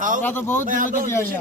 আমরা তো বহুত দূর থেকে আইয়া?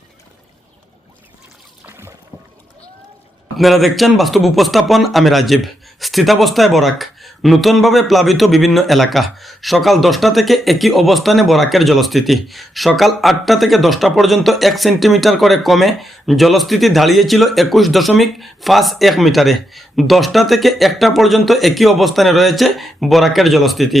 আপনারা দেখছেন বাস্তব উপস্থাপন আমি রাজীব। স্থিতাবস্থায় বরাক। নতুনভাবে প্লাবিত বিভিন্ন এলাকা। সকাল দশটা থেকে একই অবস্থানে বরাকের জলস্থিতি। সকাল আটটা থেকে দশটা পর্যন্ত এক সেন্টিমিটার করে কমে। জলস্থিতি দাঁড়িয়েছিল একুশ দশমিক পাঁচ এক মিটারে। দশটা থেকে একটা পর্যন্ত একই অবস্থানে রয়েছে বরাকের জলস্থিতি।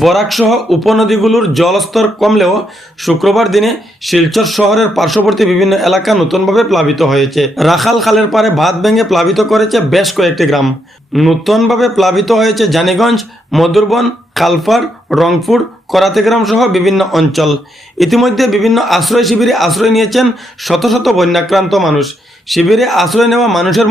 বরাক সহ উপনদীগুলোর জলস্তর কমলেও শুক্রবার দিনে শিলচর শহরের পার্শ্ববর্তী বিভিন্ন এলাকা নতুনভাবে প্লাবিত হয়েছে। রাখাল খালের পারে ভাত ভেঙে প্লাবিত করেছে বেশ কয়েকটি গ্রাম। নতুনভাবে প্লাবিত হয়েছে জানিগঞ্জ, মধুরবন খালফার রংপুর, করাতেগ্রাম সহ বিভিন্ন অঞ্চল। ইতিমধ্যে বিভিন্ন আশ্রয় শিবিরে আশ্রয় নিয়েছেন শত শত বন্যাক্রান্ত মানুষ। শিবিরে আশ্রয় নেওয়া মানুষের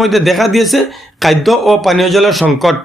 মধ্যে দেখা দিয়েছে খাদ্য ও পানীয় জলের সংকট।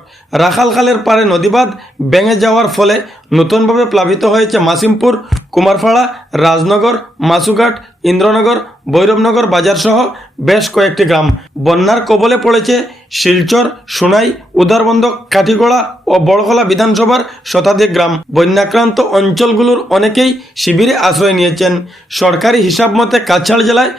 রাখাল খালের পারে নদীবাদ ভেঙে যাওয়ার ফলে নতুনভাবে প্লাবিত হয়েছে মাসিমপুর কুমারপাড়া রাজনগর মাসুঘাট ইন্দ্রনগর, ভৈরবনগর বাজার সহ বেশ কয়েকটি গ্রাম। বন্যার কবলে পড়েছে শিলচর, সোনাই উদারবন্দ কাঠিগোড়া ও বড়খলা বিধানসভার শতাধিক গ্রাম। বন্যাক্রান্ত অঞ্চলগুলোর অনেকেই শিবিরে আশ্রয় নিয়েছেন সরকারি হিসাব মতে কাছাড় জেলায়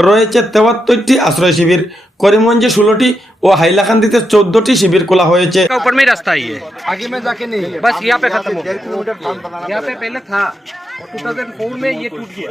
রয়েছে তেয়াত্তরটি আশ্রয় শিবির করিমগঞ্জে ষোলোটি ও হাইলাকান্দিতে চোদ্দটি শিবির খোলা হয়েছে का ऊपर में ही रास्ता ही है आगे में जाके नहीं है बस यहाँ पे खत्म हो गया यहाँ पे पहले था 2004 में ये टूट गया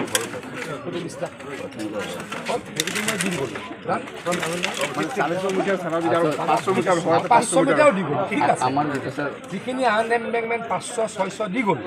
যিখিনি আন এম্বেংমেণ্ট পাঁচশো ছয়শো দি গ'লোঁ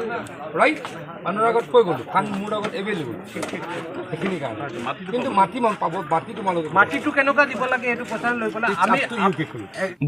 ৰাইট মানুহৰ আগত কৈ গ'লোঁ কাৰণ মোৰ আগত এভেইলেবল সেইখিনি কাৰণে কিন্তু মাটি পাব মাটি তোমালোকে মাটিটো কেনেকুৱা দিব লাগে সেইটো কথা লৈ পেলাই আমি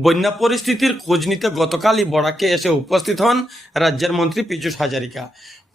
বন্যা পরিস্থিতির খোঁজ নিতে গতকালই বরাকে এসে উপস্থিত হন রাজ্যের মন্ত্রী পীযূষ হাজারিকা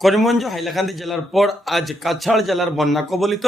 করিমগঞ্জ, হাইলাকান্দি জেলার পর আজ কাছাড় জেলার বন্যা কবলিত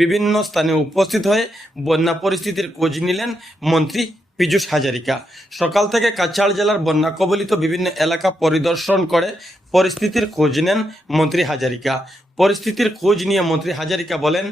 বিভিন্ন স্থানে উপস্থিত হয়ে বন্যা পরিস্থিতির খোঁজ নিলেন মন্ত্রী পীযূষ হাজারিকা। সকাল থেকে কাছাড় জেলার বন্যা কবলিত বিভিন্ন এলাকা পরিদর্শন করে পরিস্থিতির খোঁজ নেন মন্ত্রী হাজারিকা। পরিস্থিতির খোঁজ নিয়ে মন্ত্রী হাজারিকা বলেন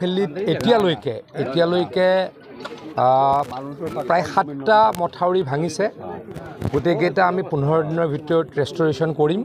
ভেলীত এতিয়ালৈকে এতিয়ালৈকে প্ৰায় সাতটা মথাউৰি ভাঙিছে। গোটেইকেইটা আমি পোন্ধৰ দিনৰ ভিতৰত ৰেষ্টৰেশ্যন কৰিম।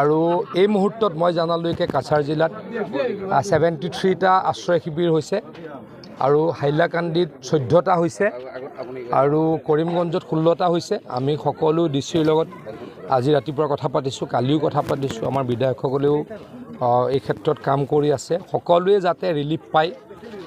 আৰু এই মুহূৰ্তত মই জনালৈকে কাছাৰ জিলাত ছেভেণ্টি থ্ৰীটা আশ্ৰয় শিবিৰ হৈছে আৰু হাইলাকান্দিত চৈধ্যটা হৈছে আৰু কৰিমগঞ্জত ষোল্লটা হৈছে। আমি সকলো ডি চিৰ লগত আজি ৰাতিপুৱা কথা পাতিছোঁ কালিও কথা পাতিছোঁ। আমাৰ বিধায়কসকলেও এই ক্ষেত্ৰত কাম কৰি আছে। সকলোৱে যাতে ৰিলিফ পায়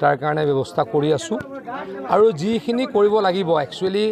তাৰ কাৰণে ব্যৱস্থা কৰি আছোঁ। আৰু যিখিনি কৰিব লাগিব একচুৱেলি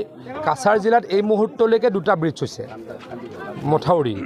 কাছাৰ জিলাত এই মুহূৰ্তলৈকে দুটা ব্ৰিজ হৈছে। মথাউৰি।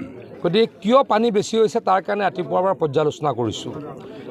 গতিকে কিয় পানী বেছি হৈছে তাৰ কাৰণে ৰাতিপুৱাৰ পৰা পৰ্যালোচনা কৰিছোঁ।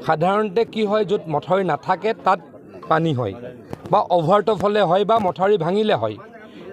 সাধাৰণতে কি হয়, য'ত মথাউৰি নাথাকে, তাত পানী হয়। বা অভাৰটপ হ'লে হয় বা মথাউৰি ভাঙিলে হয়।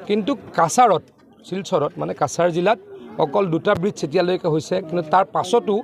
কিন্তু কাছাৰত, শিলচৰত মানে কাছাৰ জিলাত অকল দুটা ব্ৰিজ এতিয়ালৈকে হৈছে। কিন্তু তাৰ পাছতো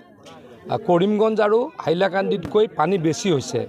কৰিমগঞ্জ আৰু হাইলাকান্দিতকৈ পানী বেছি হৈছে।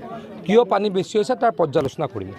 কিয় পানী বেছি হৈছে তাৰ পৰ্যালোচনা কৰিম।